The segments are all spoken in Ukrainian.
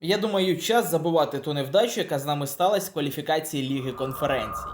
Я думаю, час забувати ту невдачу, яка з нами сталася в кваліфікації Ліги конференцій.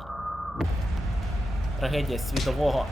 Трагедія світового.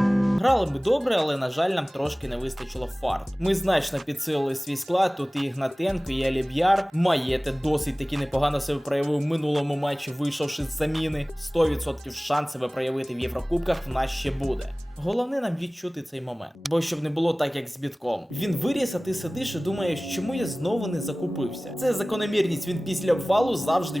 Грали ми добре, але на жаль, нам трошки не вистачило фарту. Ми значно підсилили свій склад. Тут і Ігнатенко, і Аліб'яр. Маєте досить таки непогано себе проявив в минулому матчі, вийшовши з заміни. 100% шанс себе проявити в Єврокубках в нас ще буде. Головне нам відчути цей момент, бо щоб не було так, як з бітком. Він виріс, а ти сидиш і думаєш, чому я знову не закупився. Це закономірність. Він після обвалу завжди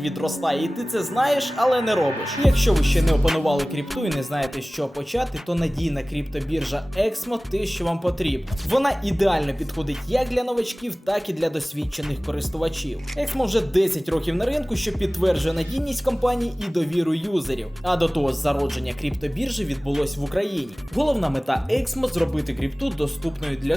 відростає, і ти це знаєш, але не робиш. Якщо ви ще не опанували кріпту і не знаєте, чого почати, то надійна криптобіржа Exmo те, що вам потрібно. Вона ідеально підходить як для новачків, так і для досвідчених користувачів. Exmo вже 10 років на ринку, що підтверджує надійність компанії і довіру юзерів. А до того зародження криптобіржі відбулось в Україні. Головна мета Exmo зробити крипту доступною для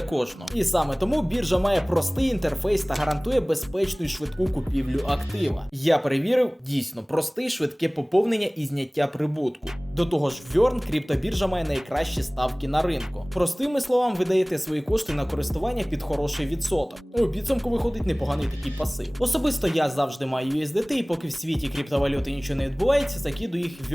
кожного. І саме тому біржа має простий інтерфейс та гарантує безпечну і швидку купівлю актива. Я перевірив дійсно простий, швидке поповнення і зняття прибутку. До того ж, Вьорн криптобіржа має найкращі ставки на ринку. Простими словами, ви даєте свої кошти на користування під хороший відсоток. У підсумку виходить непоганий такий пасив. Особисто я завжди маю USDT, і поки в світі криптовалюти нічого не відбувається, закидую їх в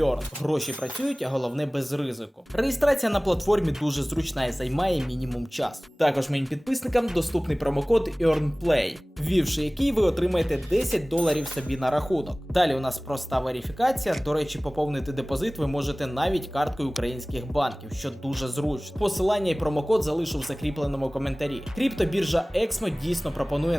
Вьорн. Гроші працюють, а головне без ризику. Реєстрація на платформі дуже зручна і займає мінімум часу. Також моїм підписникам доступний промокод EarnPlay, ввівши який ви отримаєте 10 доларів собі на рахунок. Далі у нас проста верифікація. До речі, поповнити депозит ви можете навіть карткою українських банків, що дуже зручно. Посилання і промокод залишу в закріпленому коментарі. Криптобіржа Exmo дійсно пропонує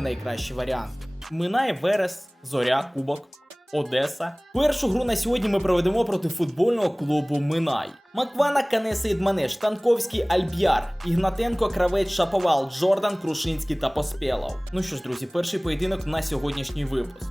найкращий варіант. Минає Верес, Зоря, Кубок. Одеса. Першу гру на сьогодні ми проведемо проти футбольного клубу Минай. Маквана Канеса Ідманеш, Танковський Альб'яр, Ігнатенко, Кравець, Шаповал, Джордан, Крушинський та Поспєлов. Ну що ж, друзі, перший поєдинок на сьогоднішній випуск.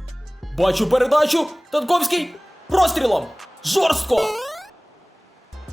Бачу передачу! Танковський! Прострілом! Жорстко!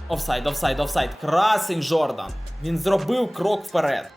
Офсайд, офсайд, офсайд. Красень Жордан. Він зробив крок вперед.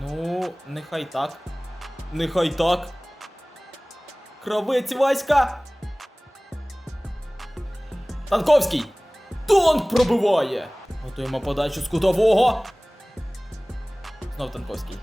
Ну, нехай так. Нехай так. Кравець Васька. Танковський. Тонк пробиває. Готуємо подачу з кутового. Знов Танковський.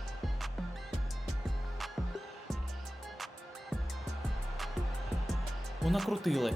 О, накрутили.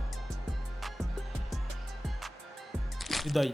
Віддай.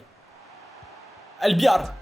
Альбяр!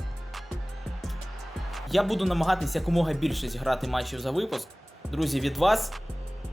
Я буду намагатися якомога більше зіграти матчів за випуск. Друзі, від вас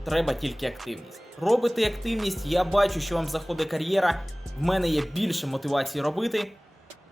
треба тільки активність. Робите активність, я бачу, що вам заходить кар'єра. В мене є більше мотивації робити.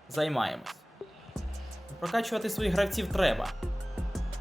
Займаємось. Прокачувати своїх гравців треба.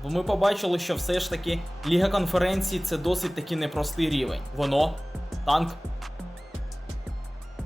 Бо ми побачили, що все ж таки Ліга конференцій це досить таки непростий рівень. Воно, танк.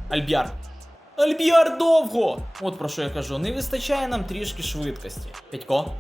Альбяр. Альбіар довго! От про що я кажу, не вистачає нам трішки швидкості. Петько.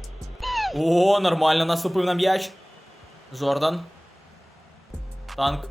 О, нормально наступив на м'яч. Жордан. Танк.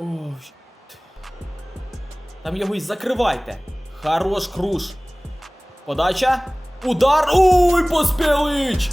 Ой. Там його й закривайте. Хорош круш. Подача. Удар. Ой, поспілич!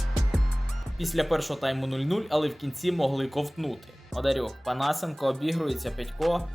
Після першого тайму 0-0, але в кінці могли ковтнути. Одарюк, Панасенко обігрується Петько.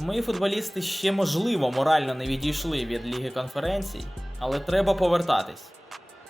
Мої футболісти ще можливо морально не відійшли від Ліги конференцій, але треба повертатись.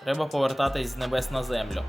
Треба повертатись з небес на землю.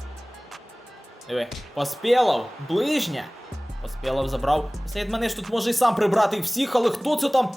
Диви, Поспєлов, ближня. Поспєлов забрав. Сейд мене ж тут може і сам прибрати всіх, але хто це там?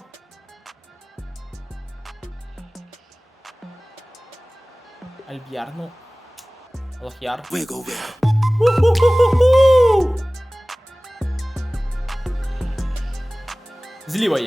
Альб'яр, ну. Лохяр. У-ху-ху-ху-ху! Зліва.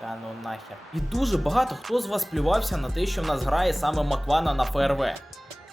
Та ну нахер. І дуже багато хто з вас плювався на те, що в нас грає саме Маквана на ФРВ.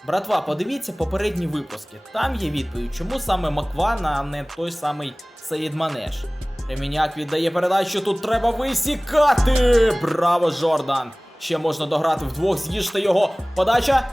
Братва, подивіться попередні випуски. Там є відповідь, чому саме Маквана, а не той самий Саїд Манеш. Реміняк віддає передачу, тут треба висікати! Браво, Жордан! Ще можна дограти вдвох, з'їжте його. Подача.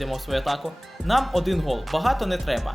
Йдемо свою атаку. Нам один гол. Багато не треба.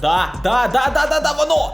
Да, да, да, да, да, да, воно!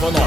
Воно.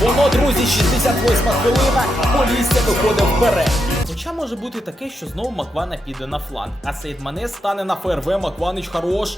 Воно, друзі, 68 хвилина. Полісся виходить вперед. Хоча може бути таке, що знову Маквана піде на фланг, а Сейд Мане стане на ФРВ, Макванич хорош.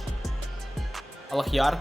Алахяр.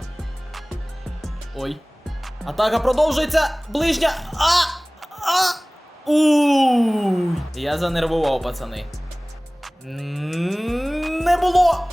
Ой. Атака продовжується. Ближня. А! Уй, Я занервував, пацани. Не було!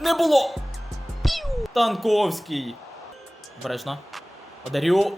Не було! Танковський. Бережно. Одарю.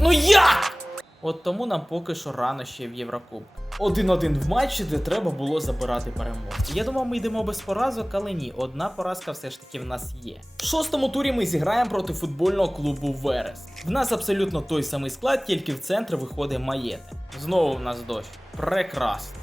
Ну як? От тому нам поки що рано ще в Єврокубку. 1-1 в матчі, де треба було забирати перемогу. Я думав, ми йдемо без поразок, але ні, одна поразка все ж таки в нас є. В шостому турі ми зіграємо проти футбольного клубу Верес. В нас абсолютно той самий склад, тільки в центр виходить маєте. Знову в нас дощ. Прекрасно.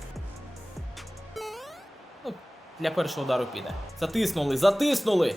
Ну, Для першого удару піде. Затиснули, затиснули!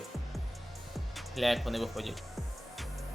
Гля, як вони виходять.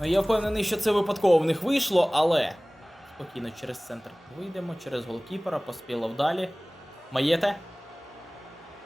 Ну, я впевнений, що це випадково в них вийшло, але. Спокійно через центр. Вийдемо через голкіпера, поспіло вдалі. Маєте?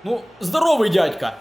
Ну, здоровий дядька!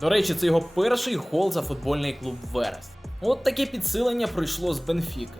До речі, це його перший гол за футбольний клуб Верес. От таке підсилення прийшло з Бенфіки.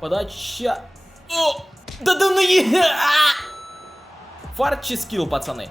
Подача. О! Да давно є! А! Фарт чи скіл, пацани?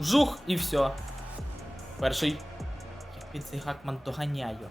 Жух і все. Перший. Як він цей гакман доганяє.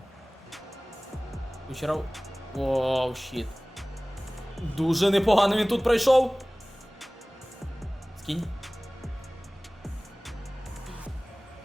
Кучеров. Оу, щіт. Дуже непогано він тут пройшов. Скинь.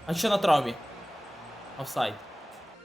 А що на травмі? Офсайд.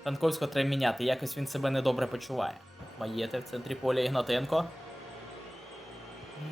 Танковського треба міняти, якось він себе недобре почуває. Маєте в центрі поля Ігнатенко.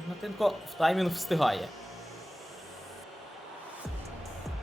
Ігнатенко в таймінг встигає.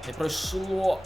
Не пройшло.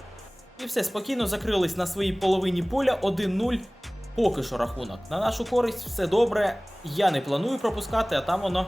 І все, спокійно закрились на своїй половині поля 1-0. Поки що рахунок. На нашу користь все добре. Я не планую пропускати, а там воно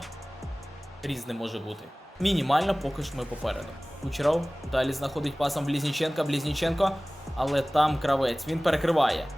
різне може бути. Мінімально поки що ми попереду. Кучеров далі знаходить пасом Блізніченка, Блізніченко, але там кравець, він перекриває.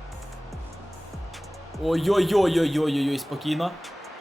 Ой-ой-ой-ой-ой-ой, спокійно.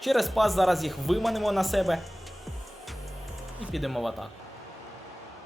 Через пас зараз їх виманимо на себе. І підемо в атаку.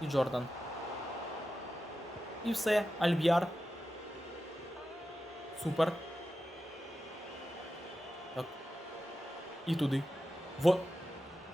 І Джордан. І все, Альб'яр. Супер. І туди. В.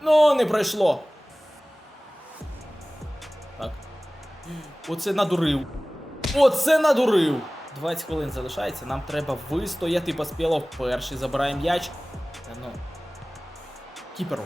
Ну, не пройшло. Так. Оце надурив. Оце надурив! 20 хвилин залишається, нам треба вистояти поспіло перший забирає м'яч. Ну. Кіперу.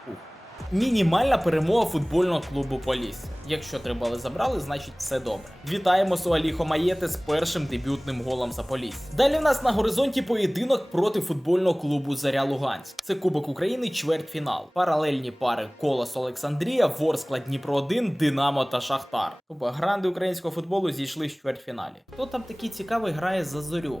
Мінімальна перемога футбольного клубу Полісся. Якщо три бали забрали, значить все добре. Вітаємо Суаліхо Маєте з першим дебютним голом за Полісся. Далі в нас на горизонті поєдинок проти футбольного клубу Заря Луганськ. Це Кубок України, чвертьфінал. Паралельні пари Колос Олександрія, Ворскла Дніпро 1, Динамо та Шахтар. Оба гранди українського футболу зійшли в чвертьфіналі. Хто там такий цікавий грає за зорю?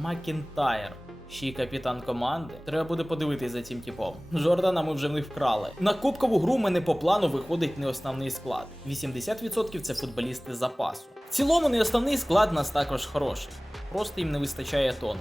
Макінтайр. Ще й капітан команди. Треба буде подивитись за цим типом. Жордана ми вже в них вкрали. На кубкову гру мене по плану виходить не основний склад. 80% це футболісти запасу. В цілому не основний склад нас також хороший. Просто їм не вистачає тонусу.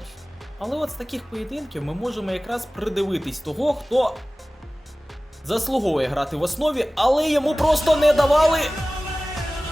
Але от з таких поєдинків ми можемо якраз придивитись того, хто заслуговує грати в основі, але йому просто не давали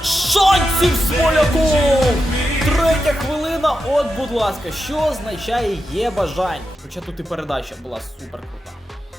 шансів Смоляку! Третя хвилина, от, будь ласка, що означає є бажання. Хоча тут і передача була супер крута.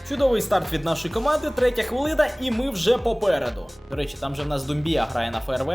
Чудовий старт від нашої команди, третя хвилина, і ми вже попереду. До речі, там же в нас Думбія грає на ФРВ.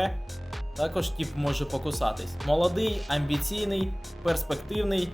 Також тип може покусатись. Молодий, амбіційний, перспективний.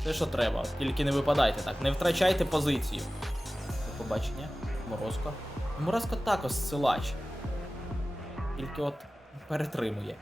Все, що треба. Тільки не випадайте так, не втрачайте позицію. До побачення. Морозко. Морозко також силач. Тільки от перетримує.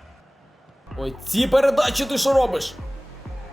Ой, ці передачі ти що робиш?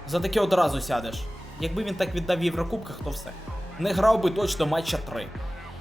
За таке одразу сядеш. Якби він так віддав в Єврокубках, то все. Не грав би точно матча 3.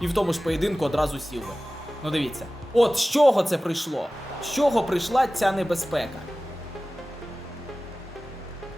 І в тому ж поєдинку одразу сів би. Ну дивіться. От з чого це прийшло? З чого прийшла ця небезпека?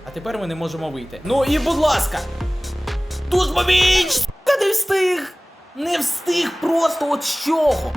А тепер ми не можемо вийти. Ну і будь ласка! Тузбовіч! Сука, не встиг! Не встиг просто от з чого!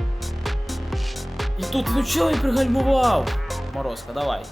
І тут ну чого він пригальмував? Морозко, давай.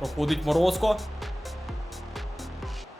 Проходить Морозко.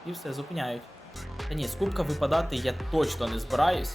І все, зупиняють. Та ні, з кубка випадати я точно не збираюсь.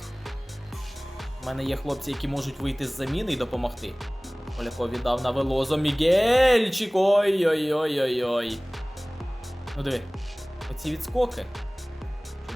У мене є хлопці, які можуть вийти з заміни і допомогти. Поляков віддав на велозо Мігельчик. Ой-ой-ой-ой-ой. Ну диви. Оці відскоки.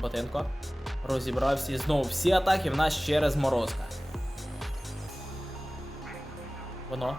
Батенко. Розібрався і знову всі атаки в нас через морозка. Воно.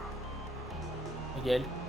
Мігель.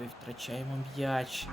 Ми втрачаємо м'яч.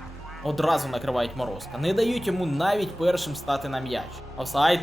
Одразу накривають морозка. Не дають йому навіть першим стати на м'яч. Офсайд.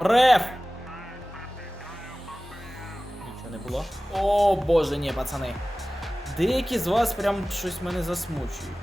Реф! Нічого не було. О, боже, ні, пацани. Деякі з вас прям щось мене засмучують.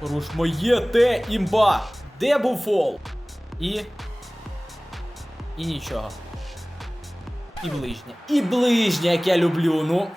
Поруш моє те імба! Де був фол? І. І нічого. І ближнє. І ближнє, як я люблю, ну.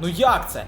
Ну як це?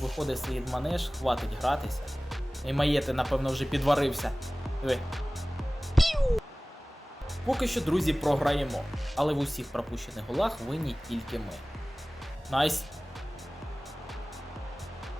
Виходить слід манеж, хватить гратися. І маєте, напевно, вже підварився. Поки що, друзі, програємо. Але в усіх пропущених голах винні тільки ми. Найс.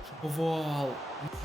Шаповал.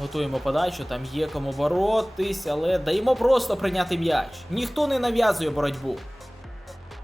Готуємо подачу, там є кому боротись, але даємо просто прийняти м'яч. Ніхто не нав'язує боротьбу.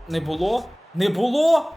Не було? Не було?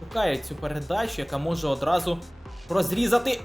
Шукає цю передачу, яка може одразу розрізати.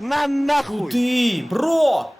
На нахуй! Куди? Бро!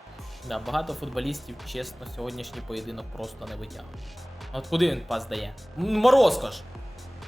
Да, багато футболістів, чесно, сьогоднішній поєдинок просто не витягує. От куди він пас дає? Морозко ж.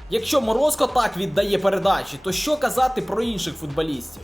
Якщо Морозко так віддає передачі, то що казати про інших футболістів?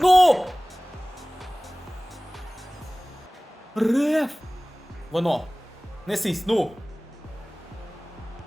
Ну! Реф! Воно. Несись, ну.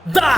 Да!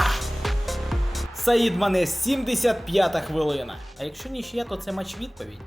Саїд Мане, 75-та хвилина. А якщо нічия, то це матч відповідь.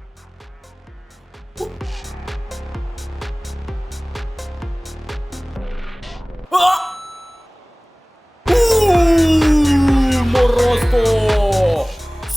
Морозко!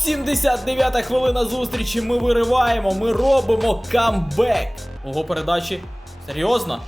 79-та хвилина зустрічі. Ми вириваємо, ми робимо камбек. Ого, передачі. Серйозно?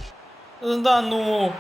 Да ну.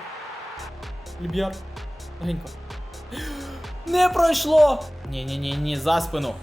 Ліб'яр. Легенько. Не пройшло! Ні, ні, ні, ні, за спину.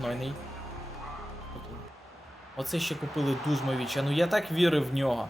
Нагнойний. Оце ще купили Дузмовича, ну я так вірив в нього.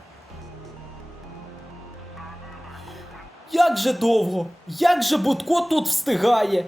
Як же довго? Як же Будко тут встигає?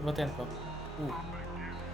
Батенко. У.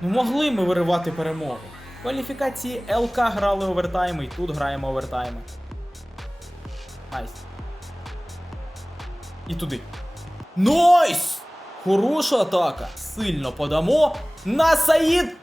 Ну могли ми виривати перемогу. Кваліфікації ЛК грали овертайми, і тут граємо овертайми. Найс. І туди. Найс! Хороша атака. Сильно подамо. На Саїд!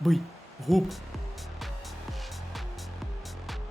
Бий. Губ.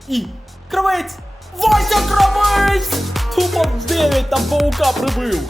І. Кравець! Вася Кравець! Тупо 9 там паука прибив.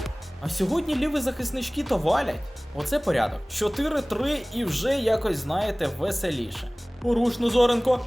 А сьогодні ліві захиснички то валять. Оце порядок. 4-3 і вже якось, знаєте, веселіше. Поруш Назоренко.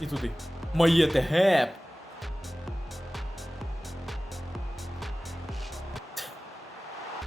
І туди. Моє тегеп!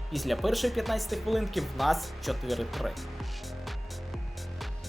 Після першої 15 хвилинки в нас 4-3.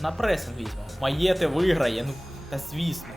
На пресинг візьмемо. Маєте виграє, ну та звісно.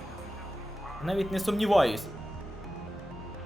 Навіть не сумніваюсь.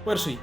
Перший.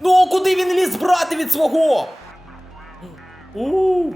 Ну куди він ліз брати від свого? У-у-у!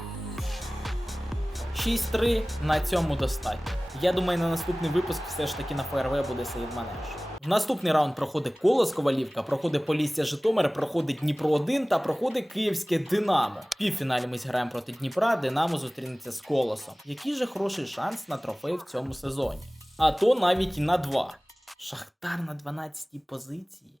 6-3 на цьому достатньо. Я думаю, на наступний випуск все ж таки на ФРВ буде сейв манеж. В наступний раунд проходить Колос Ковалівка, проходить Полісся Житомир, проходить Дніпро 1 та проходить Київське Динамо. В півфіналі ми зіграємо проти Дніпра, Динамо зустрінеться з Колосом. Який же хороший шанс на трофей в цьому сезоні? А то навіть і на 2. Шахтар на 12-й позиції.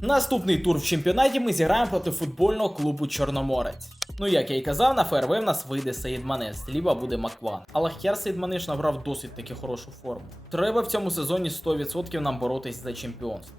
Наступний тур в чемпіонаті ми зіграємо проти футбольного клубу Чорноморець. Ну як я й казав, на ФРВ в нас вийде Саїд Манес, зліва буде Макван. Але Хер Саїд Манеш набрав досить таки хорошу форму. Треба в цьому сезоні 100% нам боротись за чемпіонство.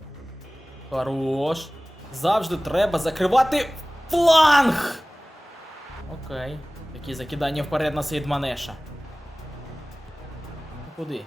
Хорош. Завжди треба закривати фланг! Окей. Такі закидання вперед на Саїд Манеша. Ну куди?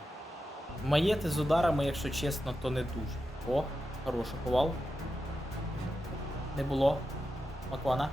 Маєти з ударами, якщо чесно, то не дуже. О, хороший повал. Не було. Маквана.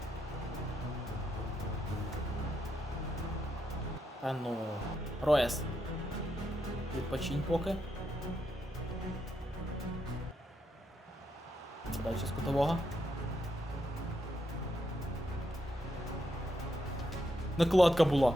Та ну. Роес. Відпочинь поки. Передача з кутового. Накладка була.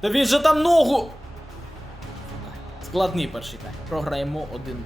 Та він же там ногу! Складний перший тайм. Програємо 1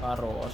Хорош.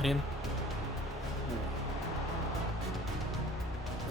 Грін.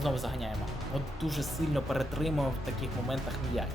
Знову заганяємо. От дуже сильно перетримуємо в таких моментах м'яч.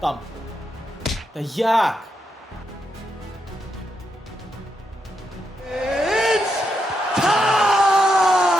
Там. Та як?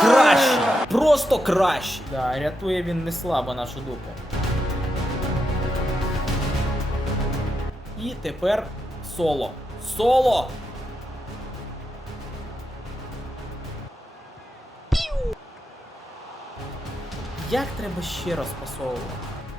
Краще! Просто краще! Да, рятує він не слабо нашу дупу. І тепер соло. Соло! Як треба ще раз пасовувати?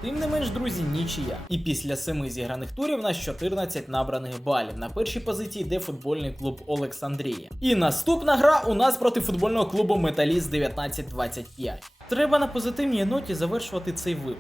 Тим не менш, друзі, нічия. І після семи зіграних турів у нас 14 набраних балів. На першій позиції йде футбольний клуб Олександрія. І наступна гра у нас проти футбольного клубу Металіст 1925. Треба на позитивній ноті завершувати цей випуск.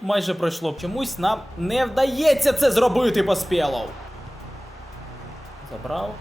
Майже пройшло. Чомусь нам не вдається це зробити поспілов. Забрав.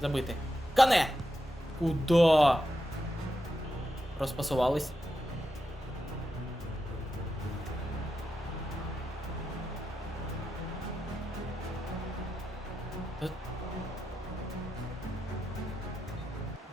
Забити. Кане! Куда? Розпасувались.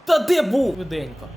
Та- де був? Швиденько.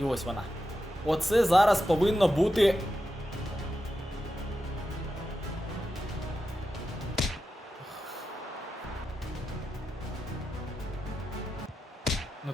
І ось вона. Оце зараз повинно бути.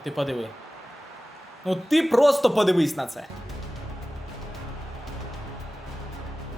Ти подиви. Ну ти просто подивись на це.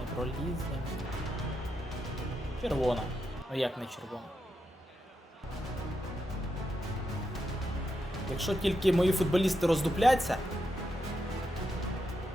Не пролізли. Червона. Ну як не червона? Якщо тільки мої футболісти роздупляться,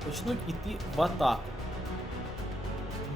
почнуть іти в атаку.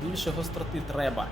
Більше гостроти треба.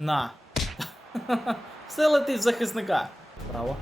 На. Все летить в захисника. Право.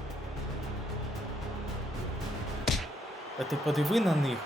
Та ти подиви на них.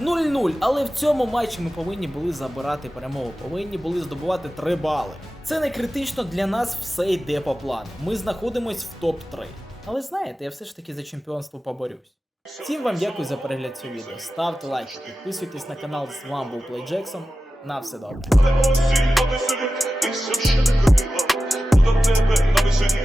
0-0, але в цьому матчі ми повинні були забирати перемогу, повинні були здобувати 3 бали. Це не критично для нас, все йде по плану. Ми знаходимось в топ-3. Але знаєте, я все ж таки за чемпіонство поборюсь. Всім вам дякую за перегляд цього відео. Ставте лайки, підписуйтесь на канал. З вами був Плей Джексон. На все добре. Осінь, а веселі, і все ще не ходила. до тебе на весені,